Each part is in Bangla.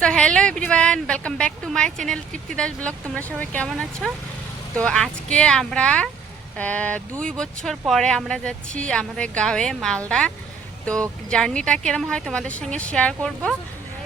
So hello everyone welcome back to my channel Tripti Das vlog তোমরা সবাই কেমন আছো? তো আজকে আমরা দুই বছর পরে আমরা যাচ্ছি আমাদের গাঁয়ে মালদা। তো জার্নিটা কিরম হয় তোমাদের সঙ্গে শেয়ার করব।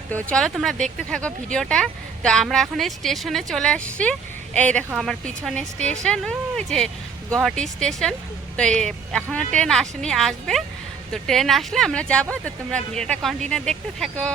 তো চলো তোমরা দেখতে থাকো ভিডিওটা। তো আমরা এখন এই স্টেশনে চলে আসছি। এই দেখো আমার পিছনে স্টেশন ওই যে গুয়াহাটি স্টেশন তো এ- এখনও ট্রেন আসেনি, আসবে। তো ট্রেন আসলে আমরা যাব। তো তোমরা ভিডিওটা কন্টিনিউ দেখতে থাকো।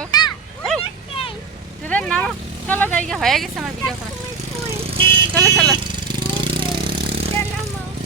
নাও চলো জায়গা হয়ে গেছে আমার চলো চলো।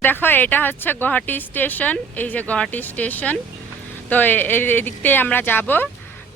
দেখো, এটা হচ্ছে গুয়াহাটি স্টেশন, এই যে গুয়াহাটি স্টেশন। তো এদিক থেকে আমরা যাব।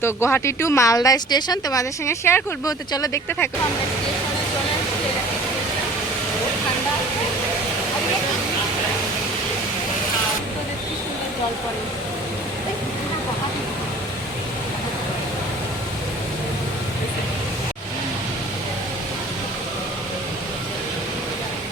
তো গুয়াহাটি টু মালদা স্টেশন, তোমাদের সঙ্গে শেয়ার করব। তো চলো, দেখতে থাকো। এটা স্টেশন। খুব ঠান্ডা আছে। আর এই দেখো। তো দেখছি সুন্দর জল পড়ে এই, না, গুয়াহাটি।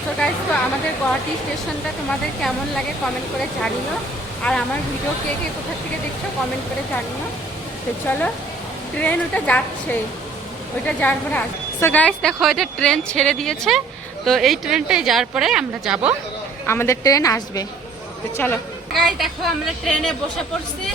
তো গাইজ তো আমাদের গুয়াহাটি স্টেশনটা তোমাদের কেমন লাগে কমেন্ট করে জানিও। আর আমার ভিডিও কে কে কোথা থেকে দেখছ কমেন্ট করে জানিও। তো চলো ট্রেন ওটা যাচ্ছে। ওইটা যাওয়ার পরে আস তো গাইজ দেখো এটা ট্রেন ছেড়ে দিয়েছে। তো এই ট্রেনটাই যাওয়ার পরে আমরা যাব। আমাদের ট্রেন আসবে। তো চলো। গাইজ দেখো, আমরা ট্রেনে বসে পড়ছি।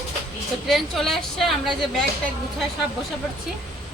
তো ট্রেন চলে আসছে। আমরা যে ব্যাগ ট্যাগ গুছায় সব বসে পড়ছি।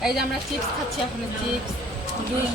এই যে আমরা চিপস খাচ্ছি এখন চিপস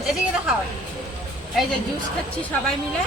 এদিকে দেখাও। এই যে জুস খাচ্ছি সবাই মিলে।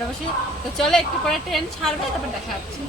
বসে। তো চলো একটু পরে ট্রেন ছাড়বে তারপর দেখা হচ্ছে।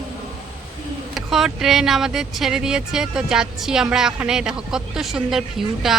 দেখো ট্রেন আমাদের ছেড়ে দিয়েছে তো যাচ্ছি আমরা ওখানে দেখো কত সুন্দর ভিউটা।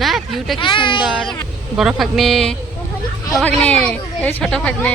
না ভিউটা কি সুন্দর? বড় ফাগনে ফাগনে এই ছোট ফাগনে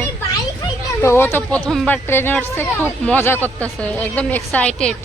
তো ও তো প্রথমবার ট্রেনে উঠছে খুব মজা করতেছে একদম এক্সাইটেড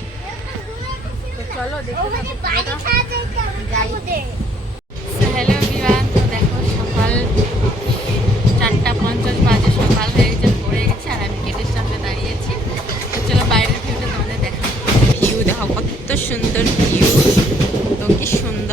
তো চলো দেখো।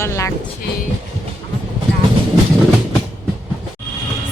সুন্দর লাগছে।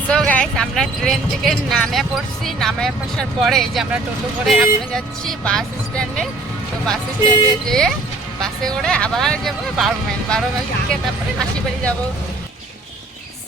সো গাইস আমরা ট্রেন থেকে নামে পড়ছি। নামে বসার পরে যে আমরা টোটো করে আমরা যাচ্ছি বাস স্ট্যান্ডে তো বাস স্ট্যান্ডে যেয়ে বাসে করে আবার যাব বারো মাইল বারো মাইল থেকে তারপরে মাসি বাড়ি যাব।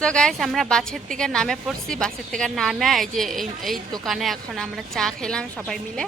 সো গাইস আমরা বাসের থেকে নামে পড়ছি। বাসের থেকে নামে এই যে এই দোকানে এখন আমরা চা খেলাম সবাই মিলে।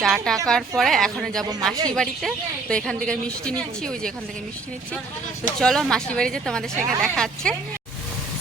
চা টাকার পরে এখন যাব মাসি বাড়িতে। তো এখান থেকে মিষ্টি নিচ্ছি, ওই যে এখান থেকে মিষ্টি নিচ্ছি। তো চলো মাসি বাড়িতে তোমাদের সঙ্গে দেখা হচ্ছে।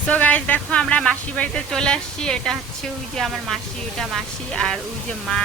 সো গাইস দেখো আমরা মাসি বাড়িতে চলে আসছি। এটা হচ্ছে ওই যে আমার মাসি, ওইটা মাসি আর ওই যে মা,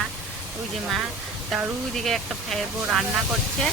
ওই যে মা। তার ওইদিকে একটা ভাইয়ের রান্না করছে।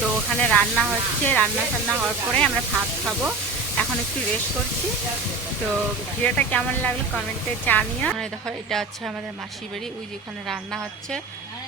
তো ওখানে রান্না হচ্ছে, রান্না টান্না হওয়ার পরে আমরা ভাত খাব। এখন একটু রেস্ট করছি। তো ভিডিওটা কেমন লাগল কমেন্টে আর দেখো, এটা হচ্ছে আমাদের মাসি বাড়ি, ওই যেখানে রান্না হচ্ছে।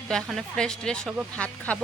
তো এখন ফ্রেশ ট্রেশ হব, ভাত খাব।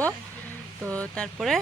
তো তারপরে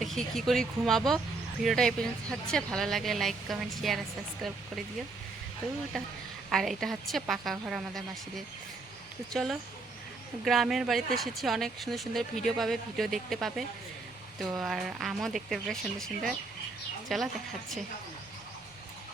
দেখি কি করি ঘুমাবো। ভিডিওটা এই পর্যন্ত থাকছে, ভালো লাগে লাইক কমেন্ট শেয়ার আর সাবস্ক্রাইব করে দিও। তো ওটা। আর এটা হচ্ছে পাকা ঘর আমাদের মাসিদের। তো চলো, গ্রামের বাড়িতে এসেছি, অনেক সুন্দর সুন্দর ভিডিও পাবে, ভিডিও দেখতে পাবে। তো আর আমও দেখতে পাবে সুন্দর সুন্দর। চলো দেখাচ্ছে।